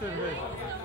对对。